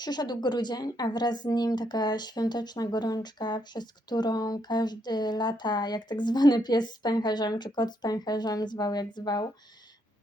Przyszedł grudzień, a wraz z nim taka świąteczna gorączka, przez którą każdy lata jak tak zwany pies z pęcherzem, czy kot z pęcherzem, zwał jak zwał.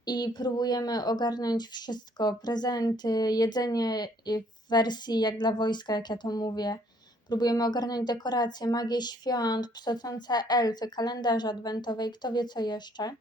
I próbujemy ogarnąć wszystko, prezenty, jedzenie w wersji jak dla wojska, jak ja to mówię. Próbujemy ogarnąć dekoracje, magię świąt, psocące elfy, kalendarze adwentowe i kto wie co jeszcze.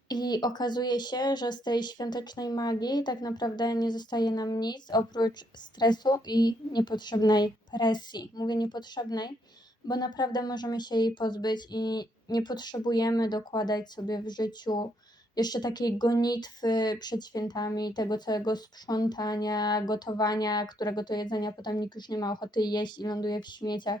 I okazuje się, że z tej świątecznej magii tak naprawdę nie zostaje nam nic oprócz stresu i niepotrzebnej presji. Mówię niepotrzebnej, bo naprawdę możemy się jej pozbyć i nie potrzebujemy dokładać sobie w życiu jeszcze takiej gonitwy przed świętami, tego całego sprzątania, gotowania, którego to jedzenia potem nikt już nie ma ochoty jeść i ląduje w śmieciach.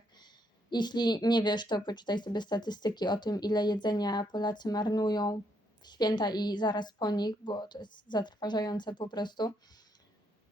Jeśli nie wiesz, to poczytaj sobie statystyki o tym, ile jedzenia Polacy marnują święta i zaraz po nich, bo to jest zatrważające po prostu.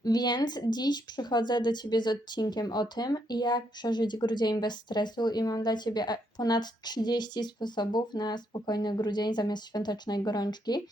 Więc dziś przychodzę do Ciebie z odcinkiem o tym, jak przeżyć grudzień bez stresu i mam dla Ciebie e, ponad 30 sposobów na spokojny grudzień zamiast świątecznej gorączki.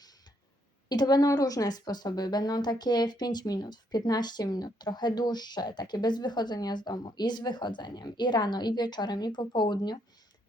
I to będą różne sposoby. Będą takie w 5 minut, w 15 minut, trochę dłuższe, takie bez wychodzenia z domu i z wychodzeniem, i rano, i wieczorem, i po południu.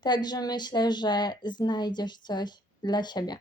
Także myślę, że znajdziesz coś dla siebie.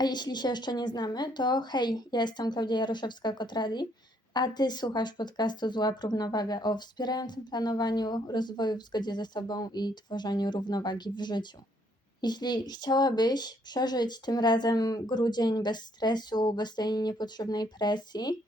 A jeśli się jeszcze nie znamy, to hej, ja jestem Klaudia Jaroszewska-Kotradi, a Ty słuchasz podcastu Złap Równowagę o wspierającym planowaniu, rozwoju w zgodzie ze sobą i tworzeniu równowagi w życiu. Jeśli chciałabyś przeżyć tym razem grudzień bez stresu, bez tej niepotrzebnej presji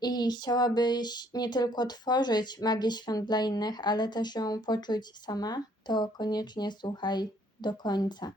i chciałabyś nie tylko tworzyć magię świąt dla innych, ale też ją poczuć sama, to koniecznie słuchaj do końca.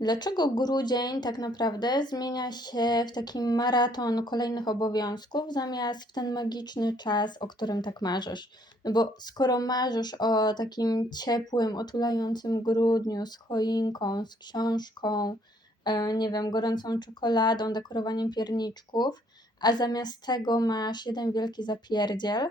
Dlaczego grudzień tak naprawdę zmienia się w taki maraton kolejnych obowiązków, zamiast w ten magiczny czas, o którym tak marzysz? No bo skoro marzysz o takim ciepłym, otulającym grudniu z choinką, z książką, e, nie wiem, gorącą czekoladą, dekorowaniem pierniczków, a zamiast tego masz jeden wielki zapierdziel,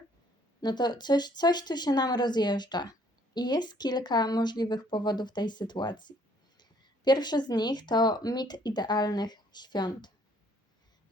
no to coś, coś tu się nam rozjeżdża. I jest kilka możliwych powodów tej sytuacji. Pierwszy z nich to mit idealnych świąt.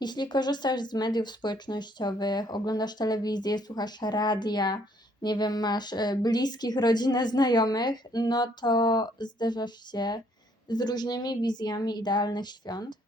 Jeśli korzystasz z mediów społecznościowych, oglądasz telewizję, słuchasz radia, nie wiem, masz e, bliskich, rodzinę, znajomych, no to zderzasz się z różnymi wizjami idealnych świąt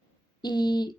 i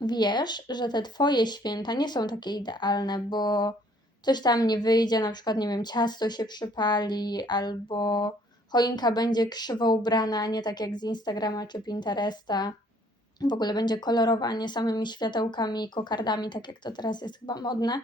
wiesz, że te twoje święta nie są takie idealne, bo coś tam nie wyjdzie, na przykład, nie wiem, ciasto się przypali albo choinka będzie krzywo ubrana, nie tak jak z Instagrama czy Pinteresta. W ogóle będzie kolorowa, nie samymi światełkami, kokardami, tak jak to teraz jest chyba modne.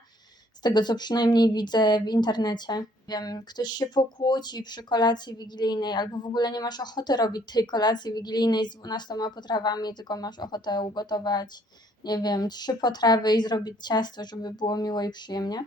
Z tego, co przynajmniej widzę w internecie. Wiem, ktoś się pokłóci przy kolacji wigilijnej, albo w ogóle nie masz ochoty robić tej kolacji wigilijnej z 12 potrawami, tylko masz ochotę ugotować, nie wiem, trzy potrawy i zrobić ciasto, żeby było miło i przyjemnie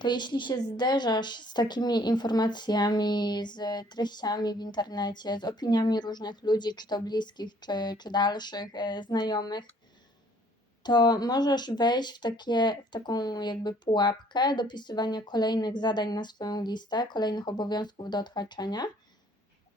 to jeśli się zderzasz z takimi informacjami, z treściami w internecie, z opiniami różnych ludzi, czy to bliskich, czy, czy dalszych e, znajomych, to możesz wejść w, takie, w taką jakby pułapkę dopisywania kolejnych zadań na swoją listę, kolejnych obowiązków do odhaczenia,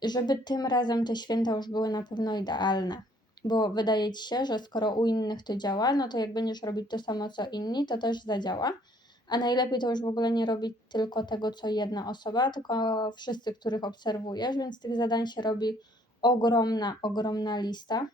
żeby tym razem te święta już były na pewno idealne. Bo wydaje ci się, że skoro u innych to działa, no to jak będziesz robić to samo co inni, to też zadziała. A najlepiej to już w ogóle nie robić tylko tego, co jedna osoba, tylko wszyscy, których obserwujesz, więc tych zadań się robi ogromna, ogromna lista.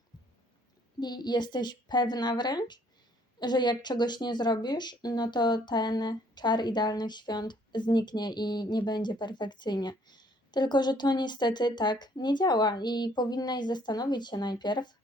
I jesteś pewna wręcz, że jak czegoś nie zrobisz, no to ten czar idealnych świąt zniknie i nie będzie perfekcyjnie. Tylko, że to niestety tak nie działa i powinnaś zastanowić się najpierw,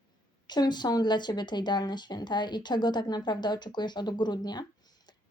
czym są dla ciebie te idealne święta i czego tak naprawdę oczekujesz od grudnia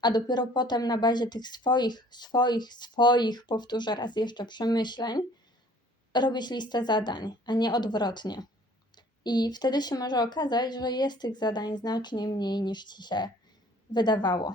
a dopiero potem na bazie tych swoich, swoich, swoich, powtórzę raz jeszcze, przemyśleń, robić listę zadań, a nie odwrotnie. I wtedy się może okazać, że jest tych zadań znacznie mniej niż ci się wydawało.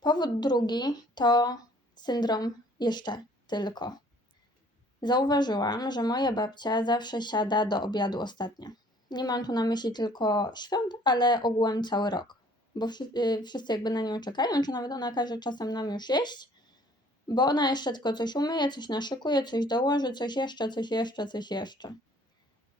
Powód drugi to syndrom jeszcze tylko. Zauważyłam, że moja babcia zawsze siada do obiadu ostatnia. Nie mam tu na myśli tylko świąt, ale ogółem cały rok bo y, wszyscy jakby na nią czekają, czy nawet ona każe czasem nam już jeść, bo ona jeszcze tylko coś umyje, coś naszykuje, coś dołoży, coś jeszcze, coś jeszcze, coś jeszcze.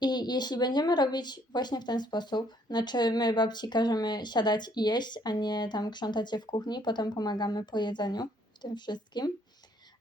I jeśli będziemy robić właśnie w ten sposób, znaczy my babci każemy siadać i jeść, a nie tam krzątać się w kuchni, potem pomagamy po jedzeniu w tym wszystkim.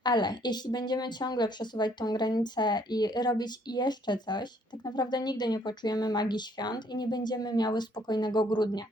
Ale jeśli będziemy ciągle przesuwać tą granicę i robić jeszcze coś, tak naprawdę nigdy nie poczujemy magii świąt i nie będziemy miały spokojnego grudnia.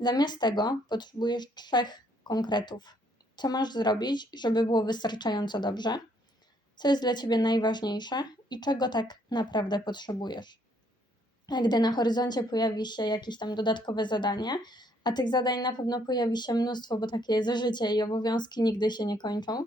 Zamiast tego potrzebujesz trzech konkretów. Co masz zrobić, żeby było wystarczająco dobrze? Co jest dla ciebie najważniejsze i czego tak naprawdę potrzebujesz? A gdy na horyzoncie pojawi się jakieś tam dodatkowe zadanie, a tych zadań na pewno pojawi się mnóstwo, bo takie jest życie i obowiązki nigdy się nie kończą,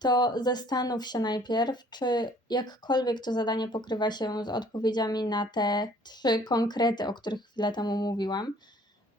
to zastanów się najpierw, czy jakkolwiek to zadanie pokrywa się z odpowiedziami na te trzy konkrety, o których chwilę temu mówiłam.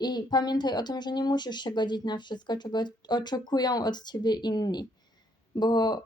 I pamiętaj o tym, że nie musisz się godzić na wszystko, czego oczekują od ciebie inni, bo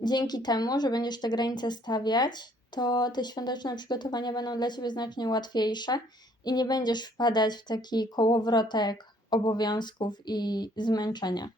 dzięki temu, że będziesz te granice stawiać, to te świąteczne przygotowania będą dla ciebie znacznie łatwiejsze i nie będziesz wpadać w taki kołowrotek obowiązków i zmęczenia.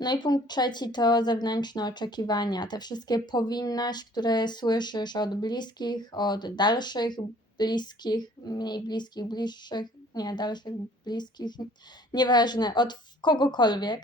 No i punkt trzeci to zewnętrzne oczekiwania. Te wszystkie powinnaś, które słyszysz od bliskich, od dalszych bliskich, mniej bliskich, bliższych, nie, dalszych bliskich, nieważne, od kogokolwiek.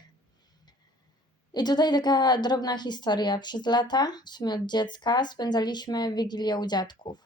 I tutaj taka drobna historia. Przez lata, w sumie od dziecka, spędzaliśmy Wigilię u dziadków.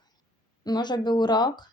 Może był rok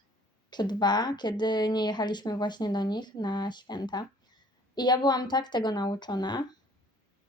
czy dwa, kiedy nie jechaliśmy właśnie do nich na święta. I ja byłam tak tego nauczona,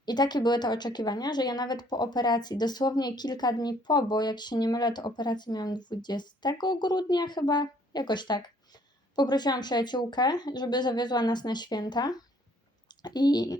i takie były te oczekiwania, że ja nawet po operacji, dosłownie kilka dni po, bo jak się nie mylę, to operację miałam 20 grudnia chyba, jakoś tak. Poprosiłam przyjaciółkę, żeby zawiozła nas na święta i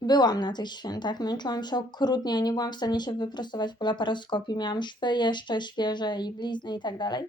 byłam na tych świętach. Męczyłam się okrutnie, nie byłam w stanie się wyprostować po laparoskopii. Miałam szwy jeszcze świeże i blizny i tak dalej.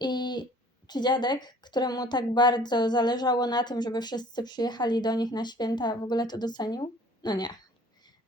I czy dziadek, któremu tak bardzo zależało na tym, żeby wszyscy przyjechali do nich na święta, w ogóle to docenił? No nie.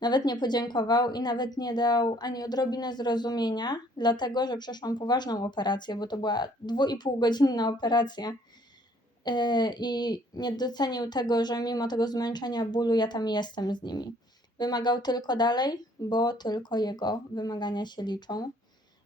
Nawet nie podziękował i nawet nie dał ani odrobinę zrozumienia, dlatego że przeszłam poważną operację, bo to była dwu i pół godzinna operacja. Yy, I nie docenił tego, że mimo tego zmęczenia, bólu, ja tam jestem z nimi. Wymagał tylko dalej, bo tylko jego wymagania się liczą.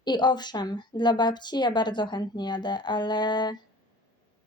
I owszem, dla babci ja bardzo chętnie jadę, ale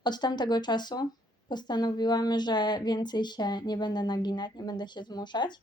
od tamtego czasu postanowiłam, że więcej się nie będę naginać, nie będę się zmuszać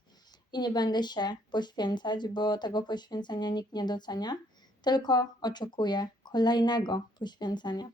i nie będę się poświęcać, bo tego poświęcenia nikt nie docenia, tylko oczekuję kolejnego poświęcenia.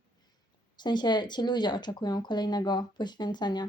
W sensie ci ludzie oczekują kolejnego poświęcenia.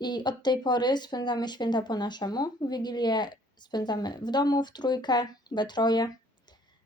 I od tej pory spędzamy święta po naszemu. Wigilię spędzamy w domu, w trójkę, we troje,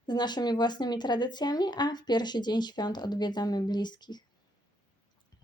z naszymi własnymi tradycjami, a w pierwszy dzień świąt odwiedzamy bliskich.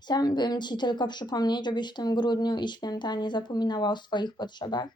Chciałabym Ci tylko przypomnieć, żebyś w tym grudniu i święta nie zapominała o swoich potrzebach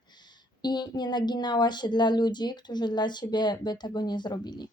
i nie naginała się dla ludzi, którzy dla Ciebie by tego nie zrobili.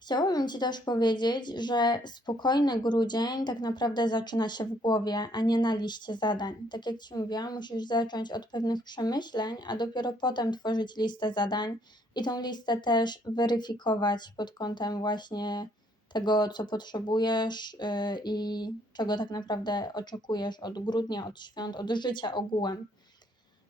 Chciałabym Ci też powiedzieć, że spokojny grudzień tak naprawdę zaczyna się w głowie, a nie na liście zadań. Tak jak Ci mówiłam, musisz zacząć od pewnych przemyśleń, a dopiero potem tworzyć listę zadań i tą listę też weryfikować pod kątem właśnie tego, co potrzebujesz y, i czego tak naprawdę oczekujesz od grudnia, od świąt, od życia ogółem.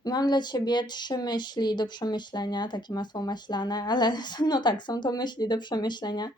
Mam dla Ciebie trzy myśli do przemyślenia, takie masło maślane, ale no tak, są to myśli do przemyślenia,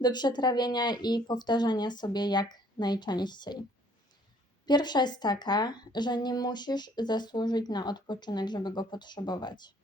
do przetrawienia i powtarzania sobie jak najczęściej. Pierwsza jest taka, że nie musisz zasłużyć na odpoczynek, żeby go potrzebować.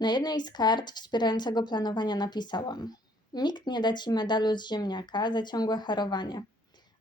Na jednej z kart wspierającego planowania napisałam: Nikt nie da ci medalu z ziemniaka za ciągłe harowanie.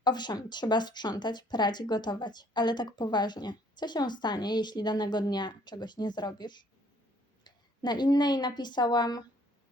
Owszem, trzeba sprzątać, prać, gotować, ale tak poważnie. Co się stanie, jeśli danego dnia czegoś nie zrobisz? Na innej napisałam: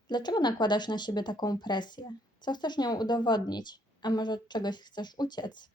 Dlaczego nakładasz na siebie taką presję? Co chcesz nią udowodnić? A może od czegoś chcesz uciec?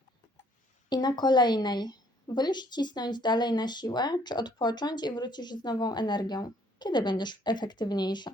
I na kolejnej: Wolisz cisnąć dalej na siłę, czy odpocząć i wrócisz z nową energią? Kiedy będziesz efektywniejsza?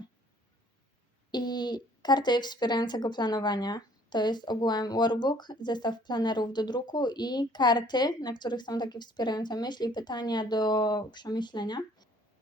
I Karty wspierającego planowania to jest ogółem workbook, zestaw planerów do druku i karty, na których są takie wspierające myśli, pytania do przemyślenia.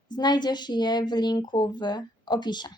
Znajdziesz je w linku w opisie.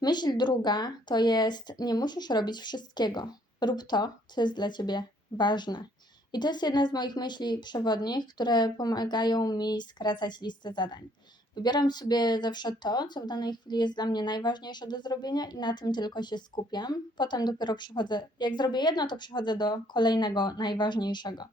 Myśl druga to jest: nie musisz robić wszystkiego. Rób to, co jest dla ciebie ważne. I to jest jedna z moich myśli przewodnich, które pomagają mi skracać listę zadań. Wybieram sobie zawsze to, co w danej chwili jest dla mnie najważniejsze do zrobienia i na tym tylko się skupiam. Potem dopiero przechodzę, jak zrobię jedno, to przechodzę do kolejnego najważniejszego.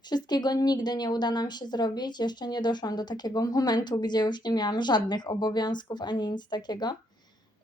Wszystkiego nigdy nie uda nam się zrobić. Jeszcze nie doszłam do takiego momentu, gdzie już nie miałam żadnych obowiązków ani nic takiego.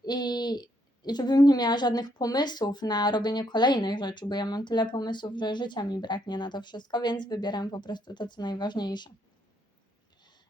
I żebym nie miała żadnych pomysłów na robienie kolejnych rzeczy, bo ja mam tyle pomysłów, że życia mi braknie na to wszystko, więc wybieram po prostu to, co najważniejsze.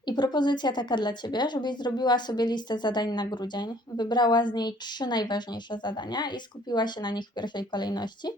I propozycja taka dla Ciebie, żebyś zrobiła sobie listę zadań na grudzień, wybrała z niej trzy najważniejsze zadania i skupiła się na nich w pierwszej kolejności,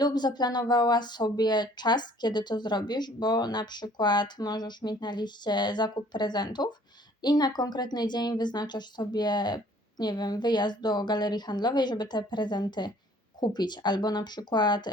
lub zaplanowała sobie czas, kiedy to zrobisz, bo na przykład możesz mieć na liście zakup prezentów i na konkretny dzień wyznaczasz sobie, nie wiem, wyjazd do galerii handlowej, żeby te prezenty kupić, albo na przykład y,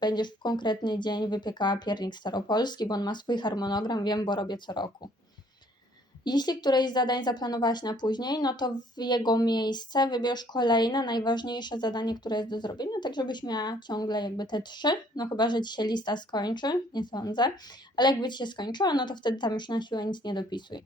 będziesz w konkretny dzień wypiekała piernik staropolski, bo on ma swój harmonogram, wiem, bo robię co roku. Jeśli któreś z zadań zaplanowałaś na później, no to w jego miejsce wybierz kolejne, najważniejsze zadanie, które jest do zrobienia, tak żebyś miała ciągle jakby te trzy, no chyba, że Ci się lista skończy, nie sądzę, ale jakby Ci się skończyła, no to wtedy tam już na siłę nic nie dopisuj.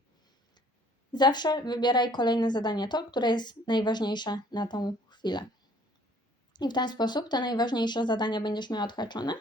Zawsze wybieraj kolejne zadanie, to, które jest najważniejsze na tą chwilę. I w ten sposób te najważniejsze zadania będziesz miała odhaczone,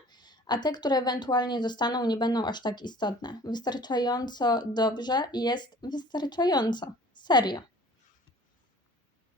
a te, które ewentualnie zostaną, nie będą aż tak istotne. Wystarczająco dobrze jest wystarczająco. Serio.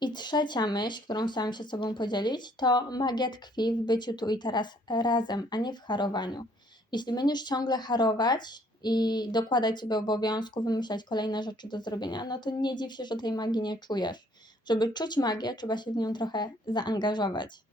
I trzecia myśl, którą chciałam się z Tobą podzielić, to magia tkwi w byciu tu i teraz razem, a nie w harowaniu. Jeśli będziesz ciągle harować i dokładać sobie obowiązku, wymyślać kolejne rzeczy do zrobienia, no to nie dziw się, że tej magii nie czujesz. Żeby czuć magię, trzeba się w nią trochę zaangażować.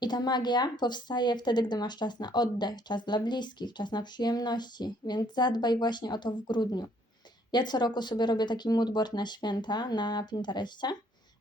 I ta magia powstaje wtedy, gdy masz czas na oddech, czas dla bliskich, czas na przyjemności, więc zadbaj właśnie o to w grudniu. Ja co roku sobie robię taki moodboard na święta na Pinterestie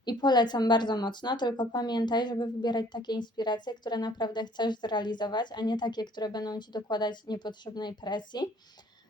i polecam bardzo mocno, tylko pamiętaj, żeby wybierać takie inspiracje, które naprawdę chcesz zrealizować, a nie takie, które będą ci dokładać niepotrzebnej presji.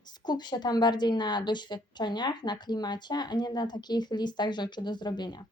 Skup się tam bardziej na doświadczeniach, na klimacie, a nie na takich listach rzeczy do zrobienia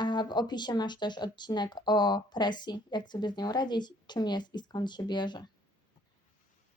a w opisie masz też odcinek o presji, jak sobie z nią radzić, czym jest i skąd się bierze.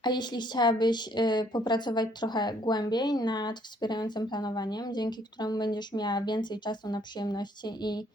A jeśli chciałabyś y, popracować trochę głębiej nad wspierającym planowaniem, dzięki któremu będziesz miała więcej czasu na przyjemności i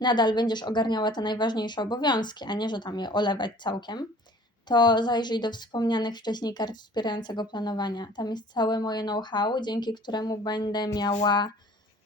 nadal będziesz ogarniała te najważniejsze obowiązki, a nie, że tam je olewać całkiem, to zajrzyj do wspomnianych wcześniej kart wspierającego planowania. Tam jest całe moje know-how, dzięki któremu będę miała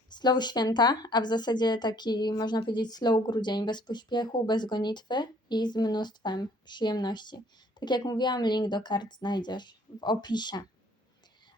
slow święta, a w zasadzie taki, można powiedzieć, slow grudzień, bez pośpiechu, bez gonitwy i z mnóstwem przyjemności. Tak jak mówiłam, link do kart znajdziesz w opisie.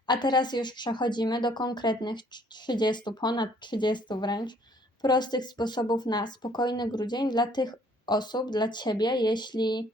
A teraz już przechodzimy do konkretnych 30, ponad 30 wręcz, prostych sposobów na spokojny grudzień dla tych osób, dla Ciebie, jeśli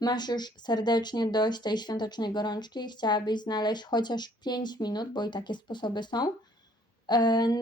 masz już serdecznie dość tej świątecznej gorączki i chciałabyś znaleźć chociaż 5 minut, bo i takie sposoby są,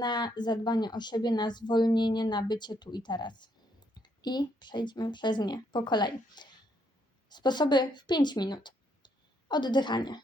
na zadbanie o siebie, na zwolnienie, na bycie tu i teraz. I przejdźmy przez nie po kolei. Sposoby w 5 minut. Oddychanie.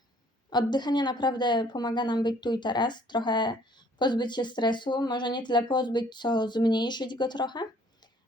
Oddychanie naprawdę pomaga nam być tu i teraz, trochę pozbyć się stresu, może nie tyle pozbyć, co zmniejszyć go trochę.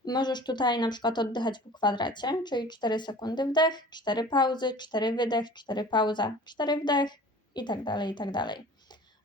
Możesz tutaj na przykład oddychać po kwadracie, czyli 4 sekundy wdech, 4 pauzy, 4 wydech, 4 pauza, 4 wdech i tak dalej, i tak dalej.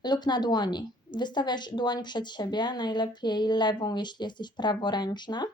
Lub na dłoni. Wystawiasz dłoń przed siebie, najlepiej lewą, jeśli jesteś praworęczna.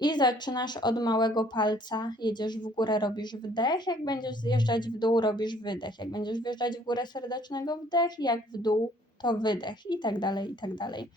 I zaczynasz od małego palca, jedziesz w górę, robisz wdech, jak będziesz zjeżdżać w dół, robisz wydech. Jak będziesz wjeżdżać w górę serdecznego wdech, jak w dół, to wydech i tak dalej, i tak dalej.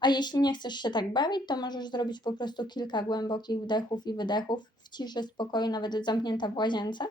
A jeśli nie chcesz się tak bawić, to możesz zrobić po prostu kilka głębokich wdechów i wydechów w ciszy, spokoju, nawet zamknięta w łazience.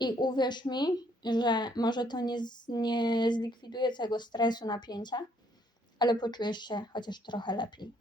I uwierz mi, że może to nie, nie zlikwiduje całego stresu, napięcia, ale poczujesz się chociaż trochę lepiej.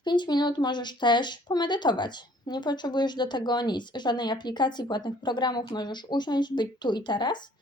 W 5 minut możesz też pomedytować. Nie potrzebujesz do tego nic, żadnej aplikacji, płatnych programów. Możesz usiąść, być tu i teraz.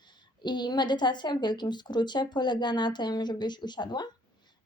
I medytacja w wielkim skrócie polega na tym, żebyś usiadła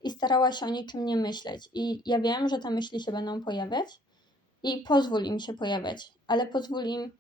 i starała się o niczym nie myśleć. I ja wiem, że te myśli się będą pojawiać i pozwól im się pojawiać, ale pozwól im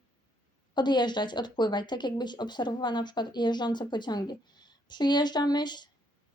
odjeżdżać, odpływać, tak jakbyś obserwowała na przykład jeżdżące pociągi. Przyjeżdża myśl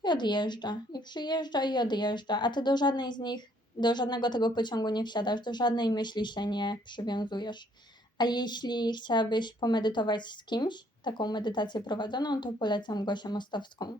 i odjeżdża, i przyjeżdża i odjeżdża, a ty do żadnej z nich, do żadnego tego pociągu nie wsiadasz, do żadnej myśli się nie przywiązujesz. A jeśli chciałabyś pomedytować z kimś, taką medytację prowadzoną, to polecam Gosię Mostowską.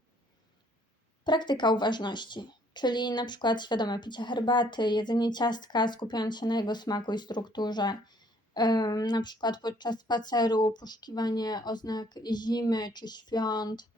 Praktyka uważności, czyli na przykład świadome picie herbaty, jedzenie ciastka, skupiając się na jego smaku i strukturze. Na przykład podczas spaceru poszukiwanie oznak zimy czy świąt,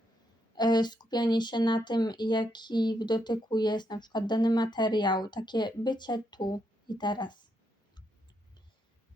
y, skupianie się na tym, jaki w dotyku jest na przykład dany materiał, takie bycie tu i teraz.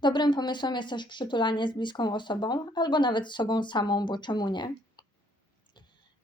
Dobrym pomysłem jest też przytulanie z bliską osobą, albo nawet z sobą samą, bo czemu nie?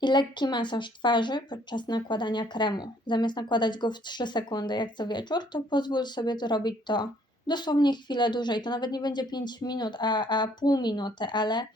I lekki masaż twarzy podczas nakładania kremu. Zamiast nakładać go w 3 sekundy, jak co wieczór, to pozwól sobie to robić to dosłownie chwilę dłużej. To nawet nie będzie 5 minut, a, a pół minuty, ale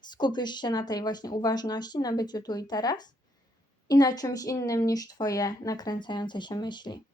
skupisz się na tej właśnie uważności, na byciu tu i teraz i na czymś innym niż Twoje nakręcające się myśli.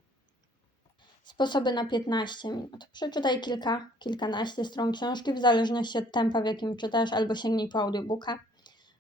Sposoby na 15 minut. Przeczytaj kilka, kilkanaście stron książki, w zależności od tempa, w jakim czytasz, albo sięgnij po audiobooka.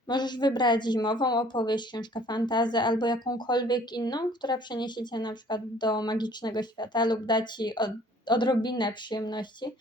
Możesz wybrać zimową opowieść, książkę fantazy albo jakąkolwiek inną, która przeniesie cię na przykład do magicznego świata lub da ci odrobinę przyjemności.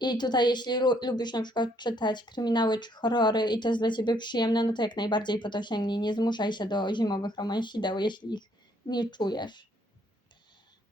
I tutaj, jeśli lubisz na przykład czytać kryminały czy horrory i to jest dla ciebie przyjemne, no to jak najbardziej po to sięgnij. Nie zmuszaj się do zimowych romansideł, jeśli ich nie czujesz.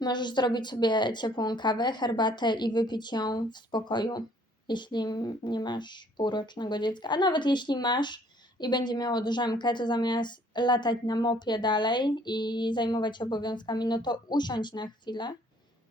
Możesz zrobić sobie ciepłą kawę, herbatę i wypić ją w spokoju, jeśli nie masz półrocznego dziecka. A nawet jeśli masz i będzie miało drzemkę, to zamiast latać na mopie dalej i zajmować się obowiązkami, no to usiądź na chwilę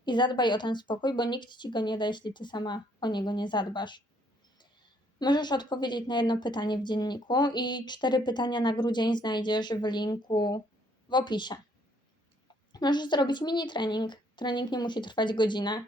i zadbaj o ten spokój, bo nikt ci go nie da, jeśli ty sama o niego nie zadbasz. Możesz odpowiedzieć na jedno pytanie w dzienniku i cztery pytania na grudzień znajdziesz w linku w opisie. Możesz zrobić mini trening. Trening nie musi trwać godzinę.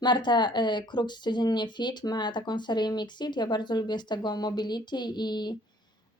Marta y, Kruk Codziennie Fit ma taką serię Mixit. Ja bardzo lubię z tego Mobility i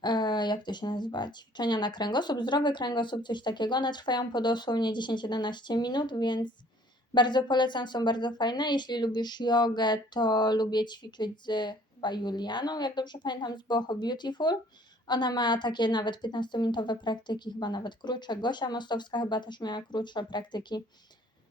y, jak to się nazywa? Ćwiczenia na kręgosłup, zdrowy kręgosłup, coś takiego. One trwają po dosłownie 10-11 minut, więc bardzo polecam, są bardzo fajne. Jeśli lubisz jogę, to lubię ćwiczyć z chyba Julianą, jak dobrze pamiętam, z Boho Beautiful. Ona ma takie nawet 15-minutowe praktyki, chyba nawet krótsze. Gosia Mostowska chyba też miała krótsze praktyki.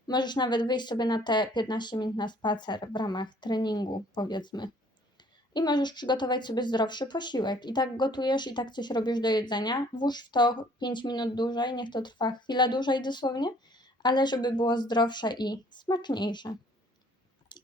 Możesz nawet wyjść sobie na te 15 minut na spacer w ramach treningu, powiedzmy. I możesz przygotować sobie zdrowszy posiłek. I tak gotujesz, i tak coś robisz do jedzenia. Włóż w to 5 minut dłużej, niech to trwa chwilę dłużej dosłownie, ale żeby było zdrowsze i smaczniejsze.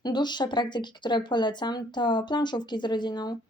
Dłuższe praktyki, które polecam, to planszówki z rodziną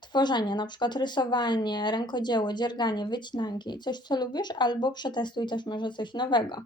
tworzenie, na przykład rysowanie, rękodzieło, dzierganie, wycinanki, coś co lubisz, albo przetestuj też może coś nowego.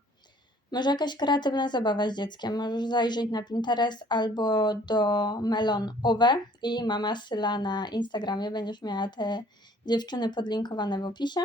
Może jakaś kreatywna zabawa z dzieckiem. Możesz zajrzeć na Pinterest albo do Melon Owe i mama Syla na Instagramie. Będziesz miała te dziewczyny podlinkowane w opisie.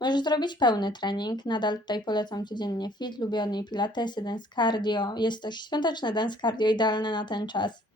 Możesz zrobić pełny trening. Nadal tutaj polecam codziennie fit. Lubię od niej pilatesy, dance cardio. Jest też świąteczne dance cardio, idealne na ten czas.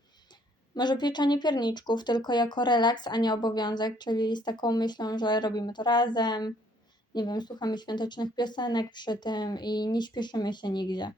Może pieczenie pierniczków tylko jako relaks, a nie obowiązek, czyli z taką myślą, że robimy to razem, nie wiem, słuchamy świątecznych piosenek przy tym i nie śpieszymy się nigdzie.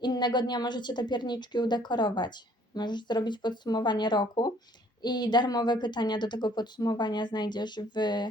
Innego dnia możecie te pierniczki udekorować. Możesz zrobić podsumowanie roku i darmowe pytania do tego podsumowania znajdziesz w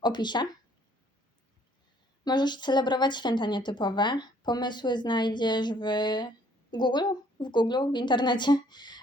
opisie. Możesz celebrować święta nietypowe. Pomysły znajdziesz w Google, w Google, w internecie,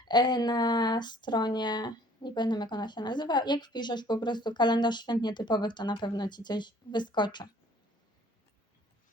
e, na stronie, nie pamiętam jak ona się nazywa. Jak wpiszesz po prostu kalendarz świąt nietypowych, to na pewno ci coś wyskoczy.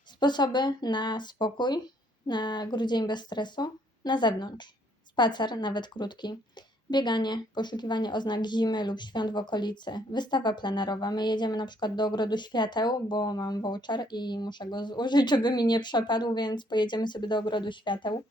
Sposoby na spokój, na grudzień bez stresu, na zewnątrz. Spacer, nawet krótki. Bieganie, poszukiwanie oznak zimy lub świąt w okolicy, wystawa plenerowa. My jedziemy na przykład do ogrodu świateł, bo mam voucher i muszę go zużyć, żeby mi nie przepadł, więc pojedziemy sobie do ogrodu świateł.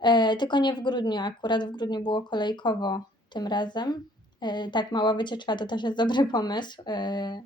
E, tylko nie w grudniu, akurat w grudniu było kolejkowo tym razem. E, tak, mała wycieczka to też jest dobry pomysł e,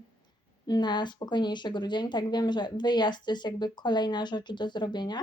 na spokojniejszy grudzień. Tak, wiem, że wyjazd to jest jakby kolejna rzecz do zrobienia,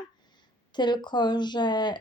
tylko że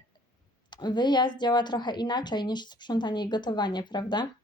wyjazd działa trochę inaczej niż sprzątanie i gotowanie, prawda?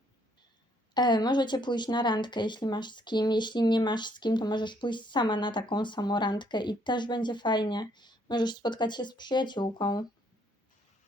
E, możecie pójść na randkę, jeśli masz z kim. Jeśli nie masz z kim, to możesz pójść sama na taką samą randkę i też będzie fajnie. Możesz spotkać się z przyjaciółką.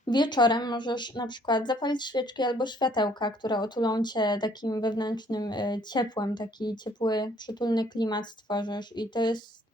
Wieczorem możesz na przykład zapalić świeczki albo światełka, które otulą cię takim wewnętrznym y, ciepłem, taki ciepły, przytulny klimat stworzysz i to jest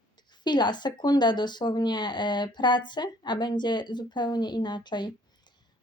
chwila, sekunda dosłownie y, pracy, a będzie zupełnie inaczej.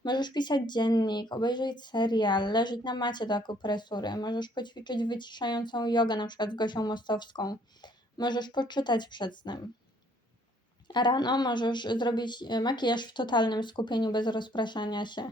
Możesz pisać dziennik, obejrzeć serial, leżeć na macie do akupresury, możesz poćwiczyć wyciszającą jogę, na przykład z Gosią Mostowską, możesz poczytać przed snem. A rano możesz zrobić e, makijaż w totalnym skupieniu, bez rozpraszania się.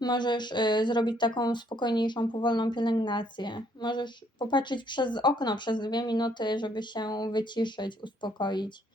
Możesz y, zrobić taką spokojniejszą, powolną pielęgnację. Możesz popatrzeć przez okno przez dwie minuty, żeby się wyciszyć, uspokoić.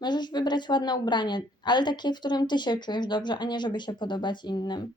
Możesz wybrać ładne ubranie, ale takie, w którym ty się czujesz dobrze, a nie żeby się podobać innym.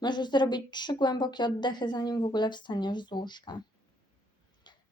Możesz zrobić trzy głębokie oddechy, zanim w ogóle wstaniesz z łóżka.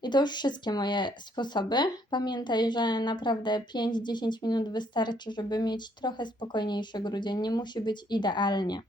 I to już wszystkie moje sposoby. Pamiętaj, że naprawdę 5-10 minut wystarczy, żeby mieć trochę spokojniejszy grudzień. Nie musi być idealnie.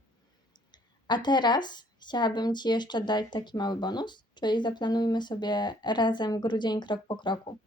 A teraz chciałabym Ci jeszcze dać taki mały bonus, czyli zaplanujmy sobie razem grudzień krok po kroku.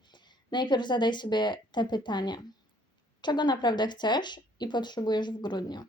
Najpierw zadaj sobie te pytania. Czego naprawdę chcesz i potrzebujesz w grudniu?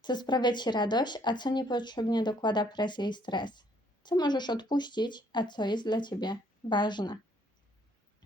Co sprawia Ci radość, a co niepotrzebnie dokłada presję i stres? Co możesz odpuścić, a co jest dla Ciebie ważne?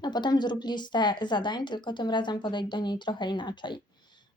A potem zrób listę zadań, tylko tym razem podejdź do niej trochę inaczej.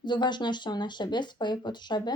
Z uważnością na siebie, swoje potrzeby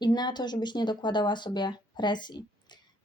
i na to, żebyś nie dokładała sobie presji.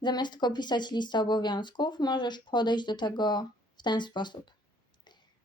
Zamiast tylko pisać listę obowiązków, możesz podejść do tego w ten sposób.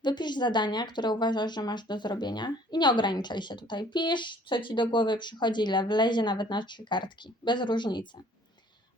Wypisz zadania, które uważasz, że masz do zrobienia i nie ograniczaj się tutaj. Pisz, co ci do głowy przychodzi, ile wlezie, nawet na trzy kartki, bez różnicy.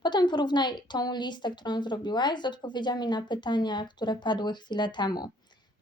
Potem porównaj tą listę, którą zrobiłaś, z odpowiedziami na pytania, które padły chwilę temu.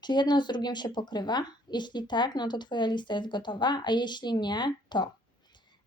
Czy jedno z drugim się pokrywa? Jeśli tak, no to Twoja lista jest gotowa, a jeśli nie, to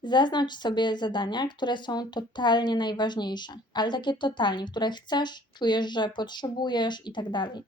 Zaznacz sobie zadania, które są totalnie najważniejsze, ale takie totalnie, które chcesz, czujesz, że potrzebujesz i tak dalej.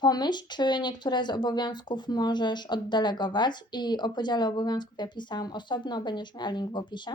Pomyśl, czy niektóre z obowiązków możesz oddelegować i o podziale obowiązków ja pisałam osobno, będziesz miała link w opisie.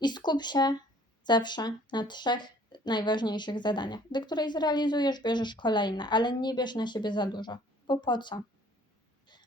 I skup się zawsze na trzech najważniejszych zadaniach. Gdy której zrealizujesz, bierzesz kolejne, ale nie bierz na siebie za dużo, bo po co?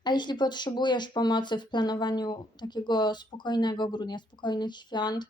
A jeśli potrzebujesz pomocy w planowaniu takiego spokojnego grudnia, spokojnych świąt,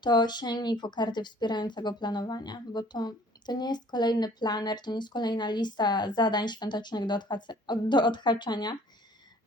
to sięgnij po karty wspierającego planowania, bo to, to nie jest kolejny planer, to nie jest kolejna lista zadań świątecznych do, odhac- do odhaczenia,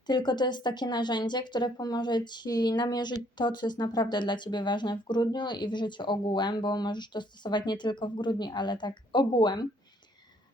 tylko to jest takie narzędzie, które pomoże Ci namierzyć to, co jest naprawdę dla Ciebie ważne w grudniu i w życiu ogółem, bo możesz to stosować nie tylko w grudniu, ale tak ogółem.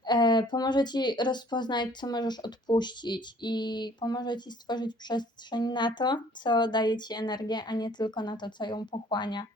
E, pomoże Ci rozpoznać, co możesz odpuścić i pomoże Ci stworzyć przestrzeń na to, co daje Ci energię, a nie tylko na to, co ją pochłania.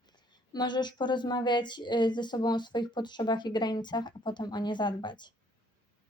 Możesz porozmawiać y, ze sobą o swoich potrzebach i granicach, a potem o nie zadbać.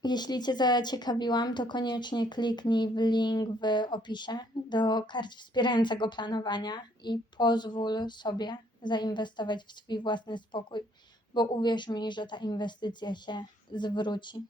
Jeśli Cię zaciekawiłam, to koniecznie kliknij w link w opisie do kart wspierającego planowania i pozwól sobie zainwestować w swój własny spokój bo uwierz mi, że ta inwestycja się zwróci.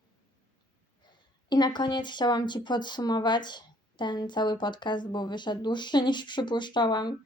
I na koniec chciałam Ci podsumować ten cały podcast, bo wyszedł dłuższy niż przypuszczałam.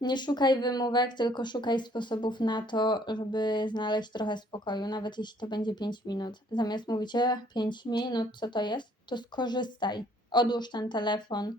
Nie szukaj wymówek, tylko szukaj sposobów na to, żeby znaleźć trochę spokoju, nawet jeśli to będzie 5 minut. Zamiast mówić, 5 minut, co to jest, to skorzystaj. Odłóż ten telefon,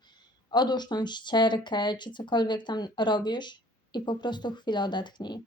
odłóż tą ścierkę, czy cokolwiek tam robisz i po prostu chwilę odetchnij.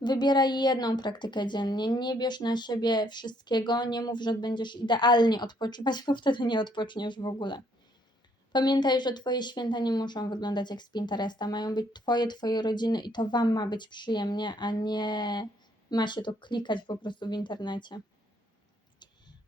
Wybieraj jedną praktykę dziennie, nie bierz na siebie wszystkiego, nie mów, że będziesz idealnie odpoczywać, bo wtedy nie odpoczniesz w ogóle. Pamiętaj, że Twoje święta nie muszą wyglądać jak z Pinteresta, mają być Twoje, Twojej rodziny i to Wam ma być przyjemnie, a nie ma się to klikać po prostu w internecie.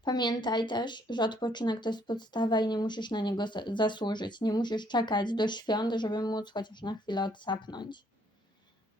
Pamiętaj też, że odpoczynek to jest podstawa i nie musisz na niego zasłużyć. Nie musisz czekać do świąt, żeby móc chociaż na chwilę odsapnąć.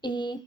I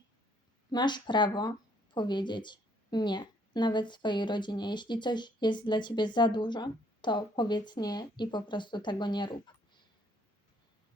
Masz prawo powiedzieć nie, nawet swojej rodzinie. Jeśli coś jest dla ciebie za dużo, to powiedz nie i po prostu tego nie rób.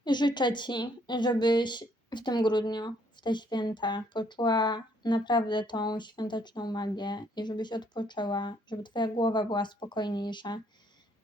Życzę ci, żebyś w tym grudniu, w te święta, poczuła naprawdę tą świąteczną magię i żebyś odpoczęła, żeby twoja głowa była spokojniejsza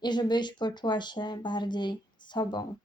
i żebyś poczuła się bardziej sobą.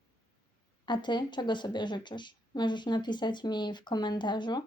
A ty czego sobie życzysz? Możesz napisać mi w komentarzu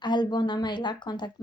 albo na maila kontakt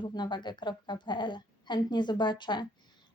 równowagę.pl. Chętnie zobaczę,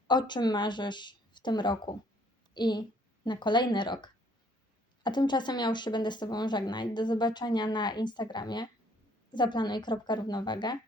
o czym marzysz tym roku i na kolejny rok. A tymczasem ja już się będę z Tobą żegnać. Do zobaczenia na Instagramie zaplanuj.równowagę,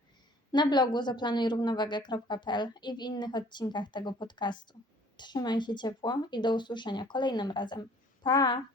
na blogu zaplanujrównowagę.pl i w innych odcinkach tego podcastu. Trzymaj się ciepło i do usłyszenia kolejnym razem. Pa!